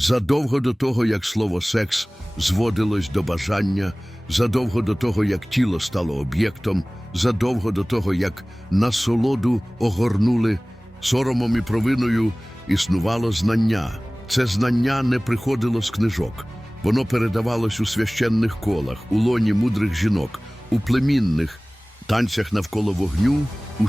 Задовго до того, як слово секс зводилось до бажання, задовго до того, як тіло стало об'єктом, задовго до того, як насолоду огорнули соромом і провиною, існувало знання. Це знання не приходило з книжок. Воно передавалось у священних колах, у лоні мудрих жінок, у племінних танцях навколо вогню, у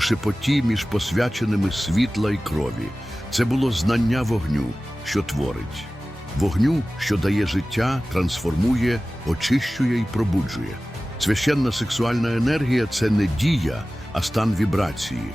шепоті між посвяченими світла й крові. Це було знання вогню, що творить. Вогню, що дає життя, трансформує, очищує і пробуджує. Священна сексуальна енергія це не дія, а стан вібрації.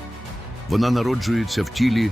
Вона народжується в тілі,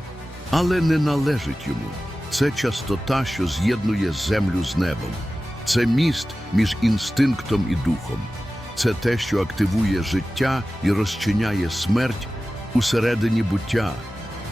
але не належить йому. Це частота, що з'єднує землю з небом. Це міст між інстинктом і духом. Це те, що активує життя і розчиняє смерть усередині буття.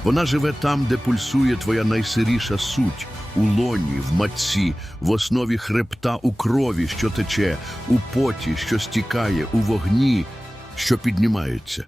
Вона живе там, де пульсує твоя найсиріша суть, у лоні, в матці, в основі хребта у крові, що тече, у поті, що стікає, у вогні, що піднімається.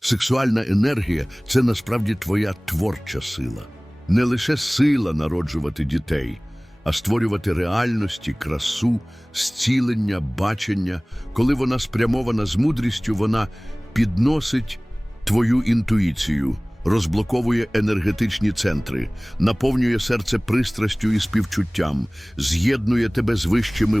Сексуальна енергія це насправді твоя творча сила. Не лише сила народжувати дітей, а створювати реальності, красу, зцілення, бачення. Коли вона спрямована з мудрістю, вона підносить твою інтуїцію, розблоковує енергетичні центри, наповнює серце пристрастю і співчуттям, з'єднує тебе з вищими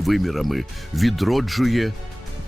вимірами, відроджує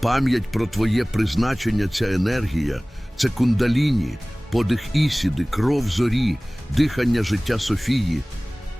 пам'ять про твоє призначення, ця енергія, це кундаліні, подих Ісіди, кров зорі, дихання життя Софії,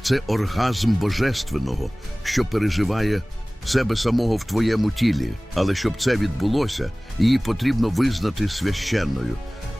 це оргазм божественного, що переживає себе самого в твоєму тілі. Але щоб це відбулося, її потрібно визнати священною,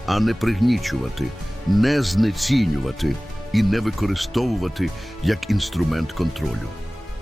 а не пригнічувати, не знецінювати і не використовувати як інструмент контролю.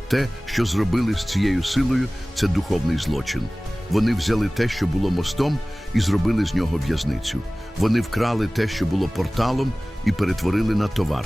Те, що зробили з цією силою, це духовний злочин. Вони взяли те, що було мостом, і зробили з нього в'язницю. Вони вкрали те, що було порталом, і перетворили на товар.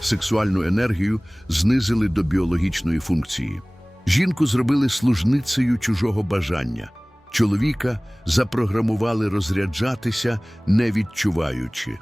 Сексуальну енергію знизили до біологічної функції. Жінку зробили служницею чужого бажання. Чоловіка запрограмували розряджатися, не відчуваючи.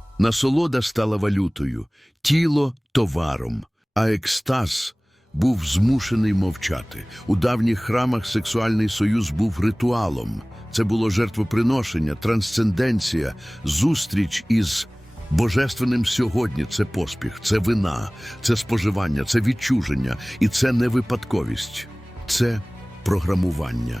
Насолода стала валютою, тіло товаром, а екстаз був змушений мовчати. У давніх храмах сексуальний союз був ритуалом. Це було жертвоприношення, трансценденція, зустріч із божественним сьогодні. Це поспіх, це вина, це споживання, це відчуження, і це не випадковість, це програмування.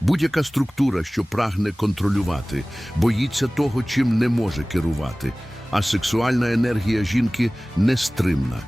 Будь-яка структура, що прагне контролювати, боїться того, чим не може керувати. А сексуальна енергія жінки нестримна.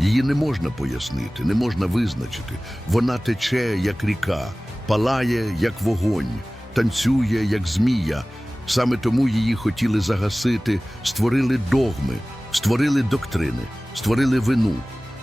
Її не можна пояснити, не можна визначити. Вона тече, як ріка, палає, як вогонь, танцює, як змія. Саме тому її хотіли загасити, створили догми, створили доктрини, створили вину,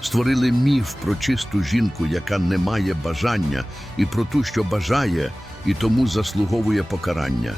створили міф про чисту жінку, яка не має бажання, і про ту, що бажає, і тому заслуговує покарання.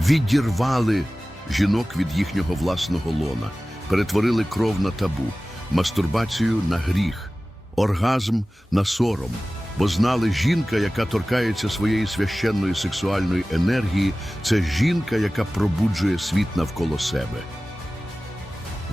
Відірвали жінок від їхнього власного лона, перетворили кров на табу, мастурбацію на гріх, оргазм на сором, бо знали, жінка, яка торкається своєї священної сексуальної енергії, це жінка, яка пробуджує світ навколо себе.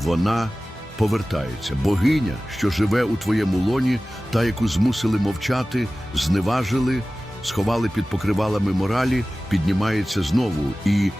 Вона повертається, богиня, що живе у твоєму лоні, та яку змусили мовчати, зневажили, сховали під покривалами моралі, піднімається знову, і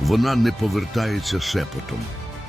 вона не повертається шепотом.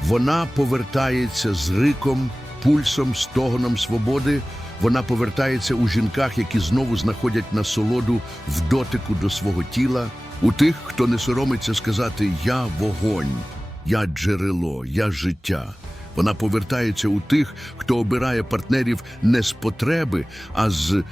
Вона повертається з риком, пульсом, стогоном свободи. Вона повертається у жінках, які знову знаходять насолоду в дотику до свого тіла, у тих, хто не соромиться сказати Я вогонь, я джерело, я життя. Вона повертається у тих, хто обирає партнерів не з потреби, а з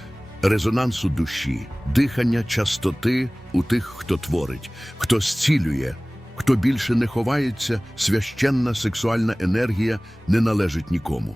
резонансу душі, дихання частоти у тих, хто творить, хто зцілює, хто більше не ховається, священна сексуальна енергія не належить нікому,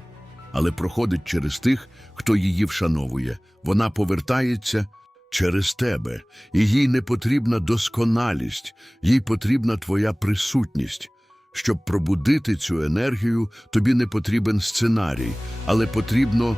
але проходить через тих, хто її вшановує. Вона повертається через тебе, і їй не потрібна досконалість, їй потрібна твоя присутність. Щоб пробудити цю енергію, тобі не потрібен сценарій, але потрібно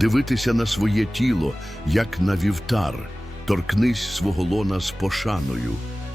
дивитися на своє тіло, як на вівтар. Торкнись свого лона з пошаною.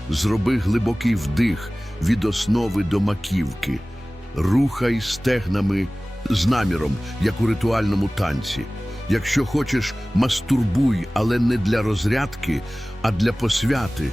Зроби глибокий вдих від основи до маківки. Рухай стегнами з наміром, як у ритуальному танці. Якщо хочеш, мастурбуй, але не для розрядки, а для посвяти.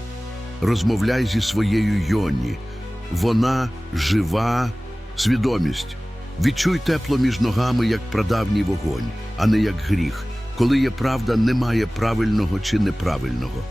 Розмовляй зі своєю йоні. Вона жива свідомість. Відчуй тепло між ногами, як прадавній вогонь, а не як гріх. Коли є правда, немає правильного чи неправильного.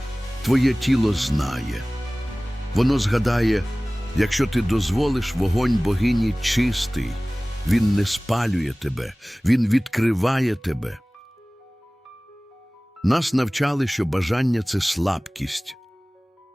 Твоє тіло знає. Воно згадає, якщо ти дозволиш, вогонь богині чистий, він не спалює тебе, він відкриває тебе. Нас навчали, що бажання це слабкість,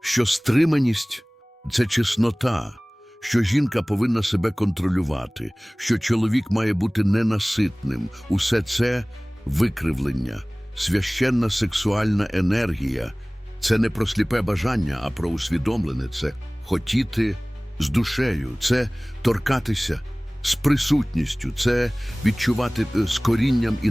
що стриманість це чеснота, що жінка повинна себе контролювати, що чоловік має бути ненаситним. Усе це викривлення, священна сексуальна енергія. Це не про сліпе бажання, а про усвідомлене це хотіти з душею, це торкатися з присутністю, це відчувати е, з корінням і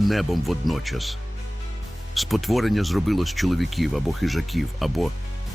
небом водночас. Спотворення зробило з чоловіків або хижаків, або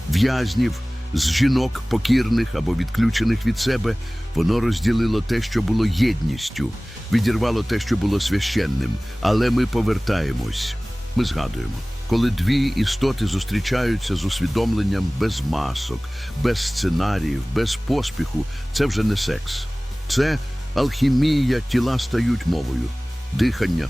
в'язнів, з жінок покірних або відключених від себе. Воно розділило те, що було єдністю, відірвало те, що було священним. Але ми повертаємось. Ми згадуємо, коли дві істоти зустрічаються з усвідомленням без масок, без сценаріїв, без поспіху, це вже не секс. Це алхімія, тіла стають мовою дихання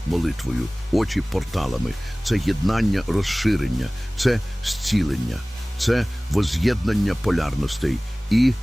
молитвою, очі порталами, це єднання розширення, це зцілення, це воз'єднання полярностей. І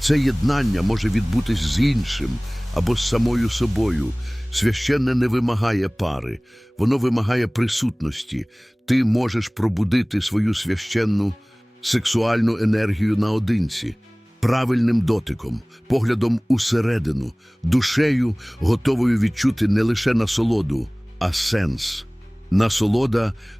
це єднання може відбутись з іншим або з самою собою. Священне не вимагає пари, воно вимагає присутності. Ти можеш пробудити свою священну сексуальну енергію наодинці правильним дотиком, поглядом усередину, душею, готовою відчути не лише насолоду, а сенс. Насолода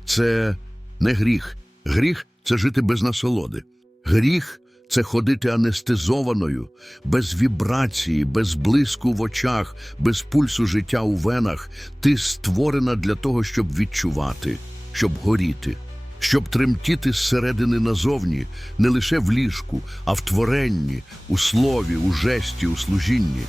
це не гріх. Гріх це жити без насолоди. Гріх це ходити анестезованою, без вібрації, без блиску в очах, без пульсу життя у венах. Ти створена для того, щоб відчувати, щоб горіти щоб тремтіти зсередини назовні, не лише в ліжку, а в творенні, у слові, у жесті, у служінні.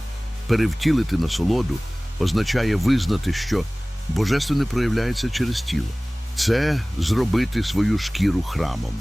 Перевтілити насолоду означає визнати, що божественне проявляється через тіло. Це зробити свою шкіру храмом,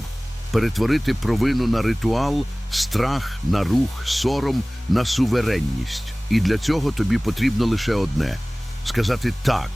перетворити провину на ритуал, страх на рух, сором на суверенність. І для цього тобі потрібно лише одне сказати так,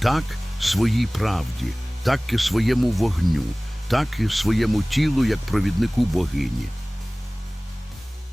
так своїй правді так і своєму вогню, так і своєму тілу, як провіднику богині.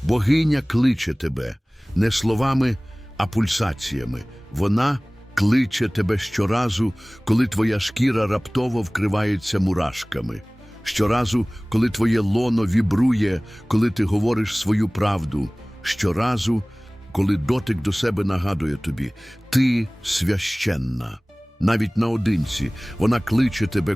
Богиня кличе тебе не словами, а пульсаціями. Вона кличе тебе щоразу, коли твоя шкіра раптово вкривається мурашками. Щоразу, коли твоє лоно вібрує, коли ти говориш свою правду. Щоразу, коли дотик до себе нагадує тобі, ти священна. Навіть наодинці вона кличе тебе,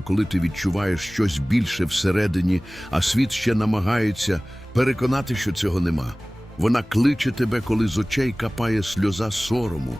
коли ти відчуваєш щось більше всередині, а світ ще намагається переконати, що цього нема. Вона кличе тебе, коли з очей капає сльоза сорому,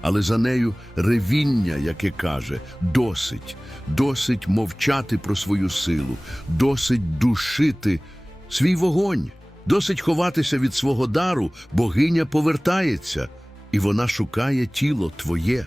але за нею ревіння, яке каже, досить, досить мовчати про свою силу, досить душити свій вогонь, досить ховатися від свого дару, богиня повертається, і вона шукає тіло твоє.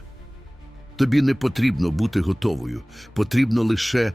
Тобі не потрібно бути готовою, потрібно лише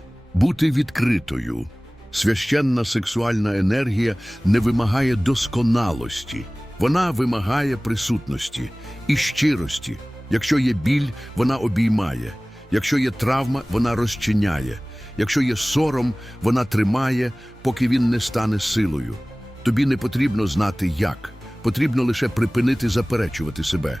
бути відкритою. Священна сексуальна енергія не вимагає досконалості, вона вимагає присутності і щирості. Якщо є біль, вона обіймає. Якщо є травма, вона розчиняє. Якщо є сором, вона тримає, поки він не стане силою. Тобі не потрібно знати як, потрібно лише припинити заперечувати себе.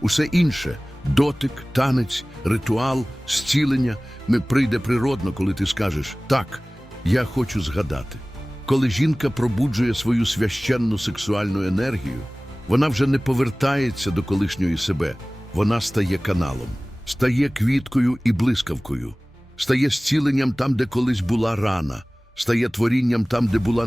Усе інше дотик, танець, ритуал, зцілення не прийде природно, коли ти скажеш так, я хочу згадати. Коли жінка пробуджує свою священну сексуальну енергію, вона вже не повертається до колишньої себе, вона стає каналом, стає квіткою і блискавкою, стає зціленням там, де колись була рана, стає творінням там, де була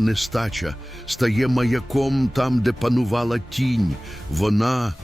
нестача, стає маяком там, де панувала тінь. Вона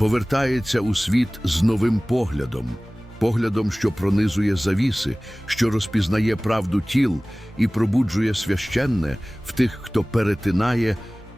повертається у світ з новим поглядом. поглядом, що пронизує завіси, що розпізнає правду тіл і пробуджує священне в тих, хто перетинає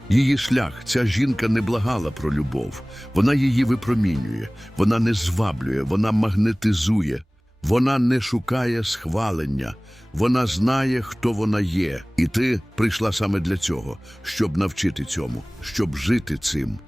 її шлях. Ця жінка не благала про любов, вона її випромінює, вона не зваблює, вона магнетизує. Вона не шукає схвалення, вона знає, хто вона є, і ти прийшла саме для цього, щоб навчити цьому, щоб жити цим.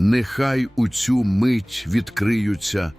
Нехай у цю мить відкриються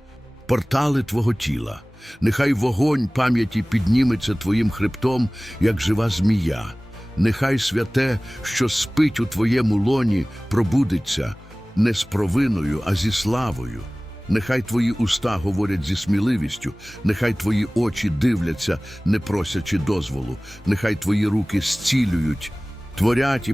портали твого тіла, нехай вогонь пам'яті підніметься твоїм хребтом, як жива змія. Нехай святе, що спить у твоєму лоні, пробудеться не з провиною, а зі славою. Нехай твої уста говорять зі сміливістю, нехай твої очі дивляться, не просячи дозволу, нехай твої руки зцілюють, творять і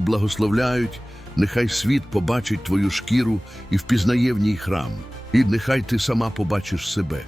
благословляють, нехай світ побачить твою шкіру і впізнає в ній храм, і нехай ти сама побачиш себе.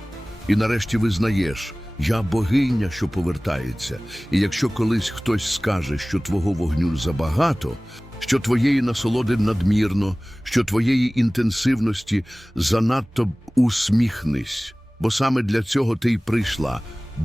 І нарешті визнаєш, я богиня, що повертається. І якщо колись хтось скаже, що твого вогню забагато, що твоєї насолоди надмірно, що твоєї інтенсивності занадто усміхнись, бо саме для цього ти й прийшла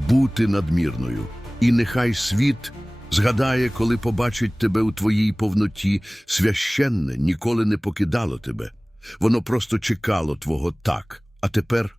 бути надмірною. І нехай світ згадає, коли побачить тебе у твоїй повноті, священне ніколи не покидало тебе. Воно просто чекало твого так. А тепер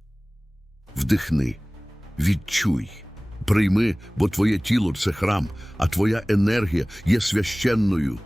вдихни, відчуй, прийми, бо твоє тіло це храм, а твоя енергія є священною.